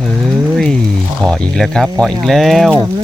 เอ้ยพออีกแล้วครับ พออีกแล้วงามเล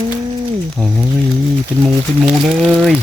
ยโอ้ยเป็นหมูเป็นหมูเลย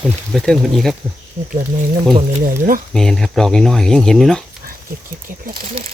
คุณไปเทิงคนอีกครับมันเกิดในน้ำฝนเรื่อยๆอยู่เนาะเมนครับดอกน้อยๆก็ยังเห็นอยู่เนาะเก็บเก็บเก็บเลยเก็บเลย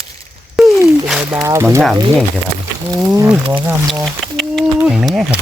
เป็นไงบ้าวมันงามแห้งใช่ปะโอ้ยบ่งามบ่แห้งแน่ครับ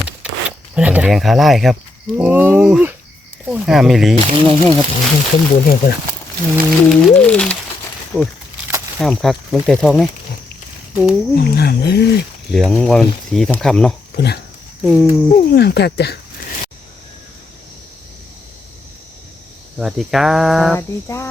เพิ่นอาจจะแดงขาไล่ครับโอ้ยงามไม่หลีแห้งแห้งครับสมบูรณ์แห่งเพิ่นงามคักเบิ่งแต่ทองนี่ งามเลยเหลืองว่ามันสีทองคำเนาะเพิ่นน่ะโอ้งามคักจ้ะสวัสดีครัสบ วัสดีจ้า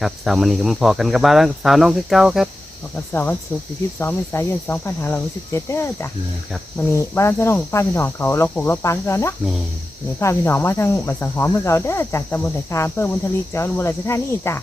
ครับสาวมันนี้ก็มาพอกันกับบ้านแล้วสาวน้องคือเก้าครับพบกันเสาร์วันศุกร์ที่22เมษายน2567เด้อจ้ะนี่ครับวันนี้บ้านเจ้าน้องพาพี่น้องเขาเราคงเราปังกันเนาะนี่นี่พาพี่น้องมาทางบ้านสังหอมเมื่อเก่าเด้อจากตำบลไผ่คามอำเพื่อบุญทลีจังหวัดอุบลราชธานีจ้ะ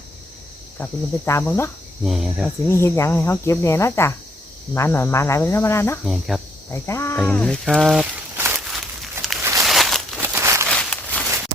กลับไปลุนไปตามเบิ่งเนาะนี่ครัเราบสิมีเห็ดหยังให้เขาเก็บเนี่ยเนาะจ้ะ หมาหน่อยหมาหลายเป็นธรรมดาเนาะนี่ครับไปจ้าไปกันเลยครับ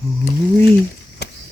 อุ้ย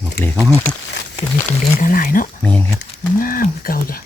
ดอกเหล็กของเขาครับเป็นมีเป็นแดงทลายเนาะเมนครับงามคือเก่าจ้ะ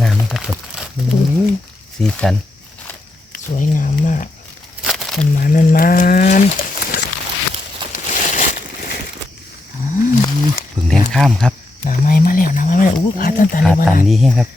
งามไหมครับผมอุ้ยสีสัน สวยงามมากมันมานันมัน ผึ่งแดงข้ามครับ หน้าใหม่มาแล้วหน้าใหม่มาแล้วอู้ขาตันตันเล ขาย บ้า ตันดีแห้งครับ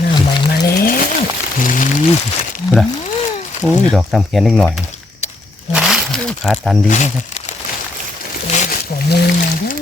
หน้าใหม่มาแล้ว อือดูนะโอ้ยดอก ตำแขนนิดหน่อยขาตันดีแห้งครับหัวมือมาเด้อ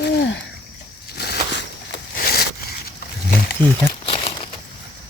ผึ่งแดงซี่ครับ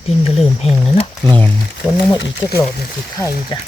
ดินก็เริ่มแห้งแล้วเนาะแมนฝนลงมาอีกจักหลอดมันสิไข่จ้ะ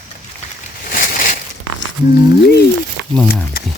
เมืองงามสิ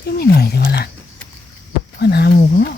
ที่ไม่หน่อยจ้ะวะล่ะพ่อน้ำหมูเนาะ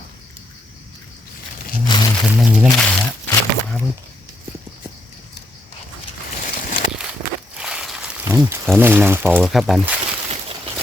เป็นอย่างนี้แล้วมั้งละมาเพิ่งอืม สาวนุ่งนางเฝ้าแล้วครับบัน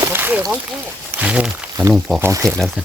โอเคของแท้โอ้สาวนุ่งเฝ้าของเสร็จแล้วสิ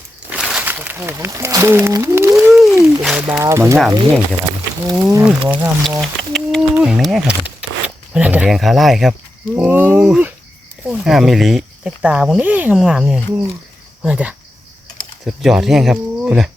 โอเคของแท้ดูเป็นไงบ้าวมันงามแห้งใช่ปะโอ้ยบ่งามบ่แห้งแน่ครับผมเพิ่นอาจจะแดงขาไล่ครับโอ้ยงามไม่หลีแตกตาบางนี่งามๆเนี่ยเพิ่นอาจจะสุดยอดแห้งครับไปเลย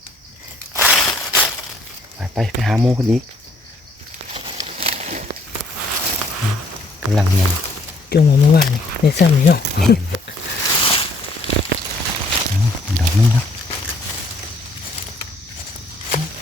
ไปไปไปหาหมูคนนี้กำลังเงียบ จงมาเมื่อวานนี่ในซ้ำนี่เนาะดอกนึงครับ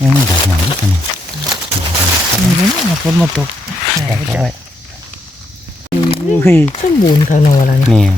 ยังมีดอกใหม่ด้วยกันนี่นี่นะฝนมาตกใช่แตกจ้ะไว้เฮ้ยสมบูรณ์ข้างนอกแล้วนะเนี่ย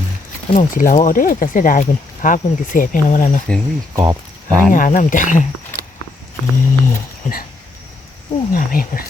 ขนมสิเราเอาเด้อจะเสียดายเพิ่นพาเพิ่นก็เสียเพียงแล้วเนาะเฮ้ยกรอบหานหาวหยาน้ำจ้ะนี่เพิ่นน่ะโอ้งามแฮงเพิ่นน่ะ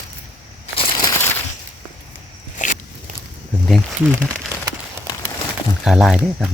ถึงแดงขี้ครับมันขาลายเด้วยครับ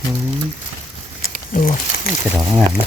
โอ้ยโอ้จะดอกงามไหม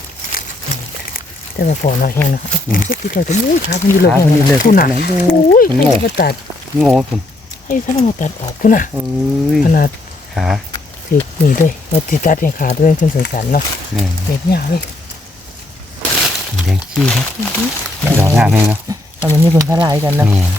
แต่ว่าฝนเราแห้งเนาะอืมก็คือเราจะมุ้ยขาเพิ่นอยู่เลยขาเพิ่นอยู่เลยคุณน่ะไหนดูโอ้ยมันให้โง่มาตัดโง่คุณให้ซะมาตัดออกคุณน่ะเอ้ยขนาดขาสินี่ด้วยเราติดตัดให้ขาดด้วยเพิ่นสันๆเนาะเนี่ยเม็ดยาวเลยถึงแดงขี้ครับดอกงามเองเนาะแต่มันนี่เพิ่นพลายกันเนาะ เนี่ย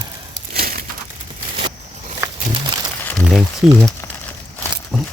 ถึง แดงขี้ครับ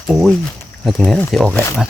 โอ้ยมาถึงไหนแล้วสิออกแล้วมัน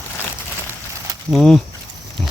อืม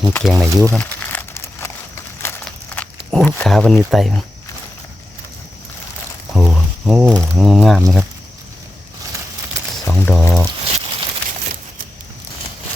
นี่แกงไหนอยู่ครับ โอ้ขาวันนี้ไตมันโอ้โอ้งามไหมครับสองดอก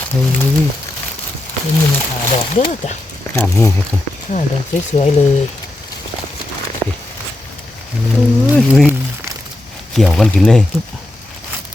เฮ้ยนี่มีขาดอกเด้อจ้ะงามแห้งครับคุณอ่าดอกสวยๆเลยอุ้ยเกี่ยวกันขึ้นเลย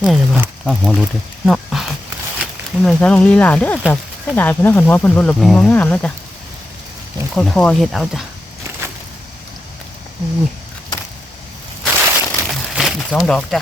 นี่เลยบ่อ้าวหัวรุดเลยเนาะมันเหมือนสาวลงลีลาเด้อจ้ะเสียดายเพิ่นเนาะคันหัวเพิ่นรถแล้วเพิ่นบ่งามแล้วจ้ะเดี๋ยวค่อยๆเฮ็ดเอาจ้ะอุ้ยอีกสองดอกจ้ะ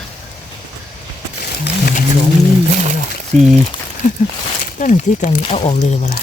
สองนี่เท่าไหร่เนาะสี่นั่นสิกันเอาออกเลยบ่ล่ะ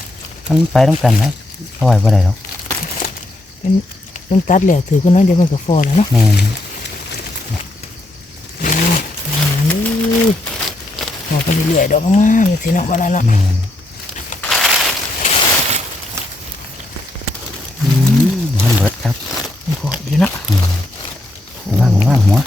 มันไปต้องกันนะเอาไว้บ่ได้หรอกเป็นเป็นตัดแล้วถือกันน้อยเดี๋ยวมันก็ฟอแล้วเนาะแม่น อ่านี่เอาไปเรื่อยๆด อกงามๆสิเนาะบ่ล่ะเนาะแม่นอืมมันเบิดครับมันพออยู่เนาะว่างว่างหัว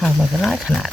ห่างมันก็ร้ายขนาด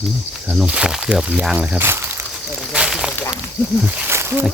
อืมสนุกปอกเกือบยางเลยครับ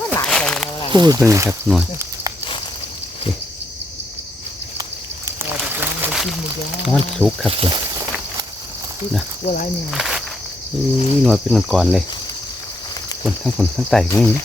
มันหลายไปแล้วอะไรโอ้ยเป็นไงครับหน่อยมูย่างนสุกครับผม นะว่าไรเนี่ยอุ้ยหน่วยเป็นก่อนๆเลยคนทั้งคนทั้งไต่ก็มีนะ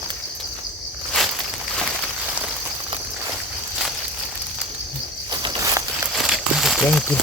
แกงกิน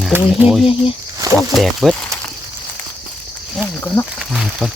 งามโอ้ยเลยเฮียโอ้ยเฮียเฮียจับแตกเบิดย่างก่อนเนาะมาก่อน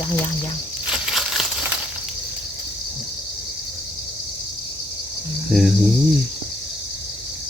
ย่างย่างย่างเออ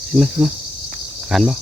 ใช่ไหมใช่ไหมหวานบ่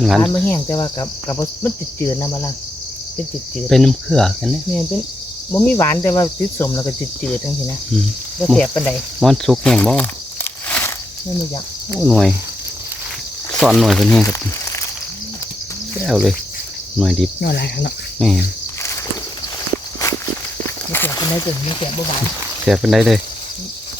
มันหวานทานมาแห้งแต่ว่ากับกับมันติดจืดนะมาลังเป็นจืดจืดเป็นน้ำเขือกันเนี่ยเนี่ยเป็นบ่มีหวานแต่ว่าติดสมแล้วก็จืดจืดจังซี่นะอืมบ่แสบปานใดมอนสุกแห้งบ่ไม่มีอยากโอ้หน่วยสอนหน่วยเป็นแห้งครับแก้วเลยหน่วยดิบนอนหลายครั้งเนาะแม่นบ่แสบปานใดจนบ่แสบบ่หวานเสียเป็นได้เลย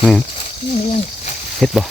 แม่นนี่ยังเฮ็ดบ่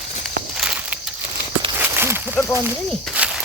มันอ่อนๆอยู่นี่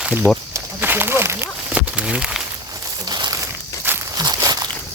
เฮ็ดบดเอาไปเคี่ยวรวมกันเนาะ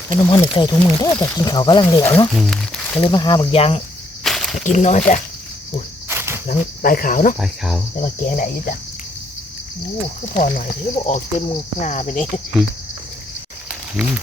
ขนมมันนี่ใส่ถุงมือเด้อแต่กินข้าวกำลังเหลวเนาะอืมก็เลยมาหาบักยางกินน้อยจ้ะอุ้ยหลังปลายขาวเนาะปลายขาวแต่ว่าแกงไหนอยู่จ้ะโอ้ก็พอหน่อยถือว่าออกเต็มหน้าไปเลยอืม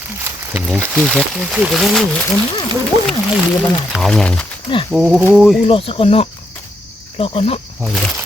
เป็นยังซี่ครับมันคือจะว่านี่มันมากมันวุ่นอะไรเยอะบ้างอะขาใหญ่น่ะโอ้อุ้ยยรอสักก่อนเนาะรอก่อนเนาะพออยู่บ่รอสักข้าว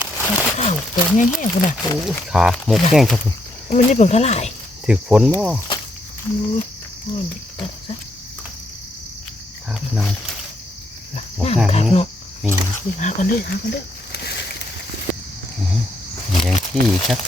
ตัวแง่ๆกันนะโอ้ยขาหมกแห้งครับผมมันนี่เป็นข้าวหลายถือฝนบ่โอ้ยโอ้ยตัดซะครับนอนนะหมกน้ำหน้าคักเนาะเนาะนี่ไปหากันเด้อหากันเด้อเป็นยังซี่ครับ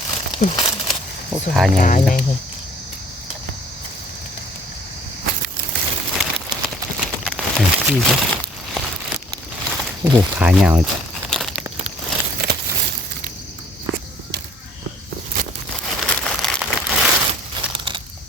โอ้ขาใหญ่ขาใหญ่นะเลยยังซี่ครับโอ้โหขาใหญ่จ้ะ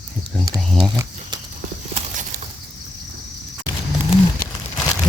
ให้เพิ่งตะแหครับ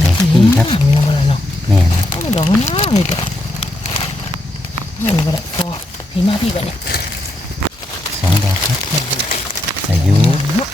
แรงที่ครับ นี่มาแล้วเนาะ แม่นะ โอ้ยดอกมันน้อยเลยจ้ะนี่มาแล้วพอพี่มาพี่กันเนี่ย สองดอกครับแต่อยู เนาะ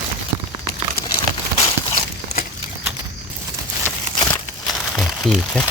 แต่ที่ครับ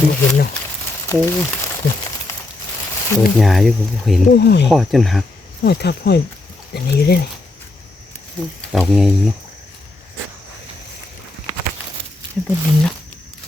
ดอกนี้เราเห็นเนาะโอ้เปิดหยาอยู่ผมเห็นโอ้ยข้อจนหักห้อยทับห้อยแต่นี่อยู่ได้นี่ดอกไงเนาะเป็นบนดินเนาะ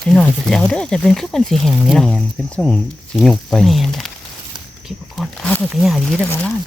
แต่หน่อยจะเอาเด้อจะเป็นคือเป็นสีแห้งนี่แมเนาะนเป็นส่งสีหยุบไปแม่นจ้ะเก็บก่อนเอาไปกันหยาดีได้อมาล้าน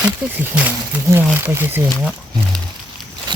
มันเป็นสีแห้งสีเหี่ยวไปซื่อๆเนาะอืม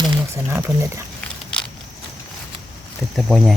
เบิ่งลักษณะเพิ่นเนี่ยจ้ะเป็นตะบอใหญ่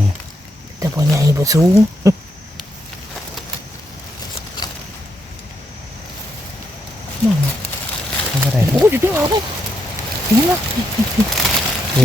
แต่บ่ใหญ่บ่สูงมองเขาก็ได้โอ้ยเดี๋ยวเอาไปเห็นไหมโอ้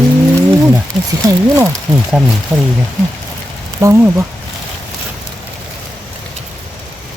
ยนะมันสีไข่อยู่เนาะอืมซ้ำนี่พอดีเลยลองมือบ่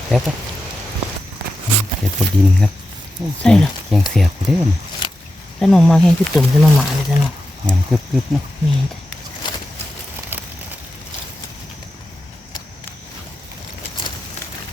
แล้วก็อืมเดี๋ยวปวดดินครับใช่เหรอแกงเสียบเด้อ นี่แล้วน้องมาแห้งคือตุ่มจะมาหมาเลยจ้ะเนาะงามกรึบๆเนาะแม่นจ้ะ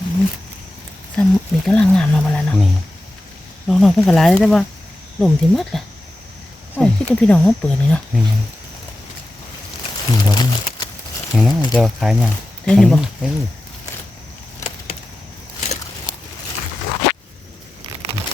อืมซ้ำนี่กำลังงามเนาะมาแล้วเนาะนี่น้องๆเพิ่นก็หลายเลยแต่ว่าหลุมที่หมดแหละโอ้ยที่กันพี่น้องมาเปิดนี่เนาะนี่นี่ดอกนี่อย่างนั้นจะขายยังได้นี่บ่เออ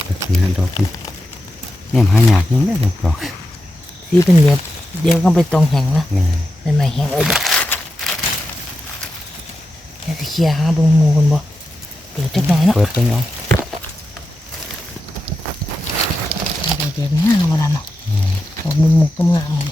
ลักษณะดอกนี่ เนี่ยหายากยิ่งได้ดอกสีเป็นเดียวเดียวกันไปตรงแห้งนะนี่เป็นไม้แห้งเลยจ้ะแค่สิเคลียร์หาเบิ่งหมู่คนบ่เปิดจักหน่อยเนาะเปิดไปเนาะเดี๋ยวเดี๋ยวนี้เอามาแล้วเนาะอืมดอกมุมมุกต้มงามเลย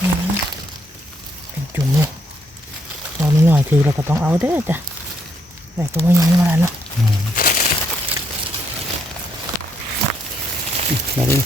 อืมเป็นจุ่มเลยเรานิดหน่อยถือเราก็ต้องเอาเด้อจ้ะแต่ก็ว่ายังมาแล้วเนาะ อืมมาดิ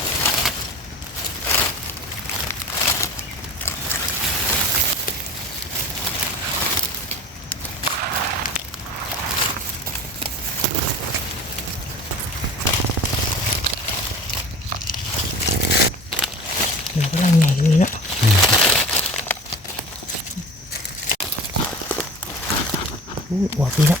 อู้หัวปีแล้ว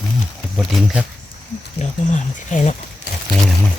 อืมเห็ดบดดินครับ เดี๋ยวก็มามันสิใครเนาะ นี่นะมัน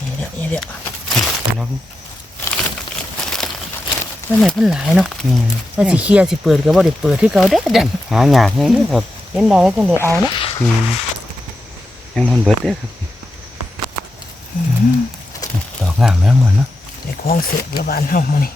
นี่เดี๋ยวนี่เดี๋ยว น้อง ไม่ไหนเพิ่นหลายเนาะนี่ว่าสิเคลียร์สิเปิดก็บ่ได้เปิดที่เก่าเด้อเด้อหาหยากนี่ครับเห็นดอกแล้วจังเลยเอาเนาะอืมยังมันเบิดเด้อครับดอกงามแล้วเหมือนเนาะในคลองเสียบระบานเฮามานี่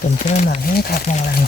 ต้นเชื่อหน่อยให้คักมองลังนี่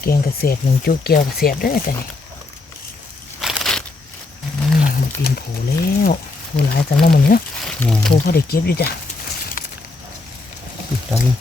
เกียงเกษตรหนึ่งจุเกี่ยวเกษตรเด้อจ้ะนี่อืมมันกินโผแล้วโผหลายจังเนาะมันเนาะนี่ โผเขาได้เก็บอยู่จ้ะดอกนี้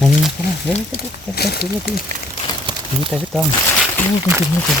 นี่นี่ก็ได้เดี๋ยวจะดูจะดูจะดูนี่แต่ไม่ต้องโอ้ยคุณกินไม่กิน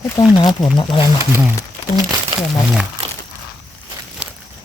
ก็ต้องหนาวผลเนาะเวลาเนาะแม่ต้องเชื่อหามาหยาก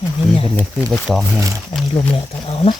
อันนี้นี่เนี่ยเป็นเลยคือใบตองแห้งอันนี้ลมแล้วต้องเอาเนาะ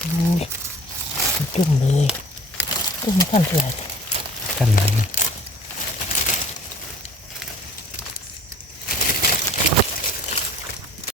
โอ้ยมันจุ่มเลยจุ่มมา ขั้นเท่าไหร่กันไหน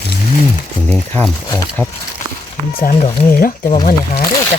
อืมถึงเดินข้ามออกครับเห็นสามดอกนี่เนาะแต่ว่ามันเนี่ยหาเด้อจ้ะ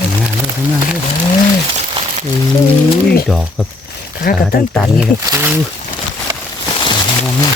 ทำงานเลยทำงานเลยอืมอุ้ยดอกครับขากับตั้งตันนี่นี่ครับอู้ทำงานนี่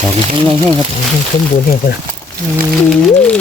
ดอกอีกแห้งแห้งครับโอ้ยสมบูรณ์เห็นปะล่ะอุ้ย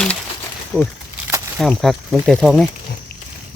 ข้ามคักเบิ่งแต่ทองนี่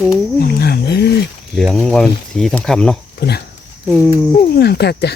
อุ้ยงามเลยเหลืองว่ามันสีทองคำเนาะพุ่นน่ะอือโอ้งามคักจ้ะ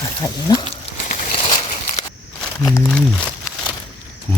อะไรเนาะอืม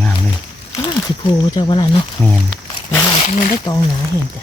งามเลยอ้าวสิโพจ้าเวลาเนาะแม่นเวลาที่มันได้ตองหนาเห็นจ้ะ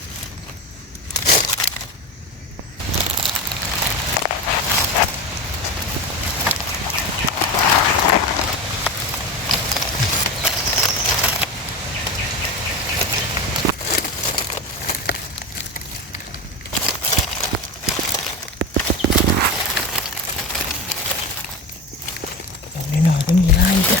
ดอกน้อยๆก็มีลายจ้ะ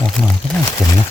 ดอกหน่อยก็น่าสนนะ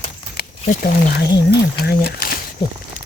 ได้ตองหนาเห็นแน่พาเนี่ย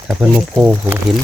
ถ้าเป็นโมโพผมเห็น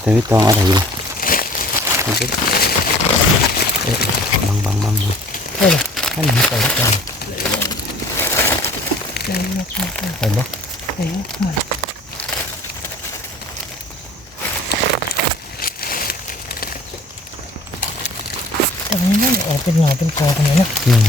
แต่ไม่ต้องเอะไรอยู่บังบังบังบังได้หรอท่านเห็นไปแล้วกันได้แล้วค่ะไปบ่ได้แล้วค่ะแต่มันไม่ได้ออกเป็นหน่อเป็นกอกันเลยเนาะอืม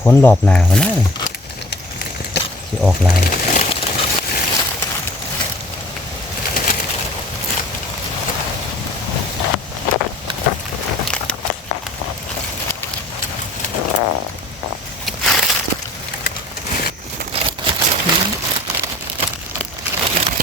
พ้นรอบหนาวนะจะออกลาย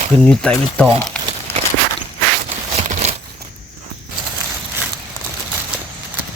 ขึ้นอยู่ใต้ใบตอง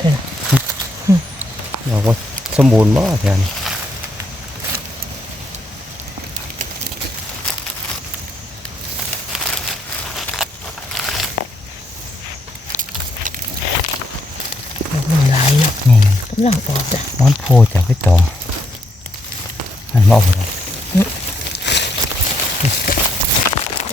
เออบอกว่าสมบูรณ์บ่แทน ดอกมันหลายเนาะ นี่ กำลังออกจ้ะมอนโพจากใบตองอันบ่เอาเลย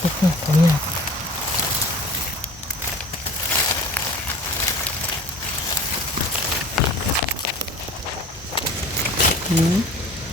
ทุกคนผมอยาก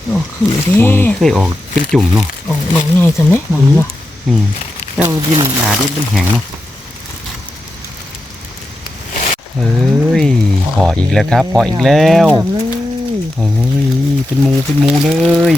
โอ้คือเด้มันเคยออกเป็นจุ่มเนาะโอ้ดอกใหญ่จังเลยมองเนาะอืมแล้วดินหนาดินเป็นแห้งเนาะ เฮ้ยพออีกแล้วครับ พออีกแล้วงามเลยโอ้ยเป็นหมูเป็นหมูเลย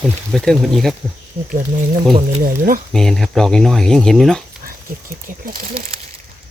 คุณไปเทิงคนอีกครับมันเกิดในน้ำฝนเรื่อยๆอยู่เนาะเมนครับดอกน้อยๆยังเห็นอยู่เนาะเก็บเก็บเก็บเลยเก็บเลย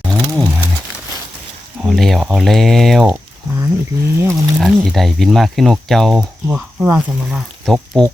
อ้าวมาเลยเอาแล้วเอาแล้วหานอีกแล้ววันอาจนี้สิได้บินมากขึ้นนกเจ้าบ่ไม่วางใส่มาว่าตกปุก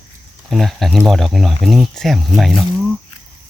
นะอันนี้บ่ดอกน้อยๆเป็นนี่แซมขึ้นมาอีกเนาะ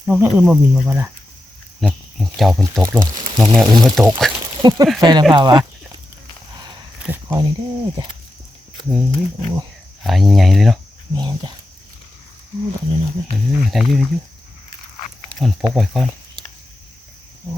นกนี่อื่นบ่บินมาบ่ล่ะนกนก เจ้าเพิ่นตกลงน้องแมวอื่นมาตกใช่แล้วป่าวะเกคอยนี่เด้อจ้ะหายใหญ่เลยเนาะแม่จ้ะโอ้ดอกน้อยๆเอได้ยอะได้ยอะมันปกไว้ก่อนโอ้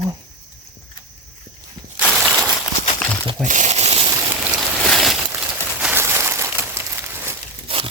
ปกไว้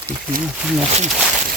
พี่พี่พี่พี่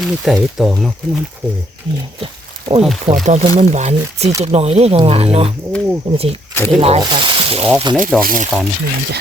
มันมีไก่ไว้ตองเนาะเพิ่นมันโผล่นี่จ้ะโอ้ยพอตอนเพิ่นมันหวานสีจักหน่อยเด้กะงานเนาะโอ้มันสิแต่ได้ที่หอลาอยกครับสิออกคนได้ดอกไงปานนี่จ้ะ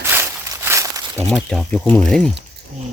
ต้องมาจอบอยู่คู่มือเลยนี่นี่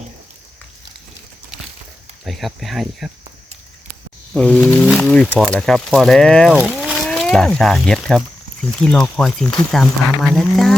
ไปครับไปหาอีกครับเอ้ยพอแล้วครับ พอแล้วราชาเฮ็ดครับ สิ่งที่รอคอยสิ่งที่ตามหามาแล้วจ้า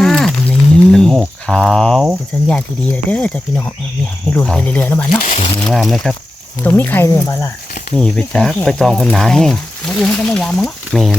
นี่ละโงกขาวเป็นสัญญาณที่ดีแล้วเด้อจ้ะพี่น้องเออเนี่ยให้ลุ้นไปเรื่อยๆนะบ้านเนาะสวยงามเลยครับ ตรงมีใครเนี่ยบ้านล่ะนี่ไปจักไปตองเพนหนาแห้งมื้ออื่นให้ต้องมายามมั้งเนาะแมน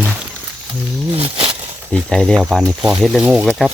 อุ้ยดีใจแล้วบานนี้พ่อเฮ็ดละโงกแล้วครับ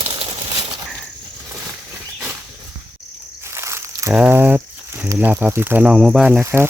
ครับถึงเวลาพาพี่พาน้องมาบ้านแล้วครับ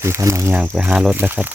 พี่พาน้องย่างไปหารถแล้วครับ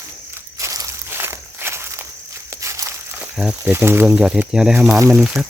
ครับเดี๋ยวจงเรื่องยอดเห็ดที่เราได้หามานมานี่ครับ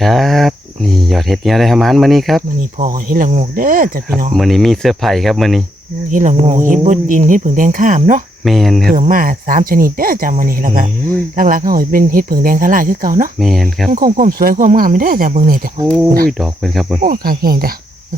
ครับ นี่ยอดเห็ดที่เราได้หามานมานี่ครับมื้อนี้พอเฮ็ดละโงกเด้อจ้ะพี่น้องมื่อนี้มีเสื้อร์ไผ่ครับมื่อนี้เฮ็ดละโงกเฮ็ดบดดินเฮ็ดผึ่งแดงข้ามเนาะแมนครับเพิ่มมาสามชนิดเด้อจ้ะมื้อนี้แล้วก็อุ้ยหลักๆเขาก็เป็นเฮ็ดผึ่งแดงคาราคือเก่าเนาะแมนครับยังคงความสวยความงามอยู่เด้อจ้ะเบิ่งนี่จ้ะโอ้ยดอกเป็นครับผมโอ้ข้างแห้งจ้ะ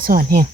สอนแห้ง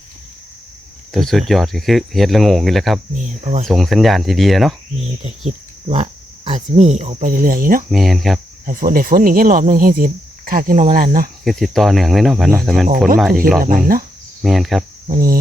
ตัวสุดยอดก็คือเห็ดละโงงนี่แหละครับนี่เพราะว่าส่งสัญญาณที่ดีแล้วเนาะนี่แต่คิดว่าอาจจะมีออกไปเรื่อยๆอยู่เนาะแมนครับได้ฝนได้ฝนอีกรอบหนึงแห้งสิ ค่ากินนมลันเนาะคือติดต่อเนื่องเลยเนาะบัดเนาะแต่มันฝนมาอีกรอบหนึงเนาะแมนครับ วันนี้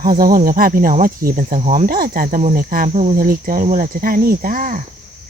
เฮาสองคนกับพาพี่น้องมาถีบันสังหอมเด้ออาจารย์ตำบลในคามเพื่อบุญทลิกจังหวัดอุบลราชธานีจ้า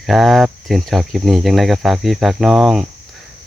ครับชื่นชอบคลิปนี้จังไดก็ฝากพี่ฝากน้อง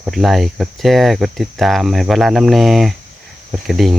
กดไลค์กดแชร์กดติดตามให้บาลานน้ำแน่กดกระดิ่ง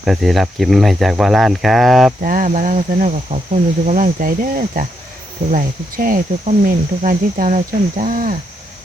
เพื่อสิรับคลิปใหม่จากบาลานครับ จ้าบาลังก์สนอก็ขอบคุณทุกกำลังใจเด้อจ้ะทุกไลค์ทุกแชร์ทุกคอมเมนต์ทุกการติดตามเราชมจ้า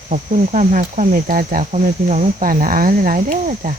ขอบคุณความรักความเมตตาจากความเป็นพี่น้องลุงป่านนะอาหลายๆเด้อจ้ะ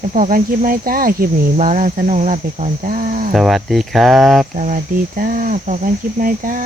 จะพอกันคลิปไหมจ้าคลิปนี้บาลังก์สนองลาไปก่อนจ้า สวัสดีครับ สวัสดีจ้าพอกันคลิปไหมจ้า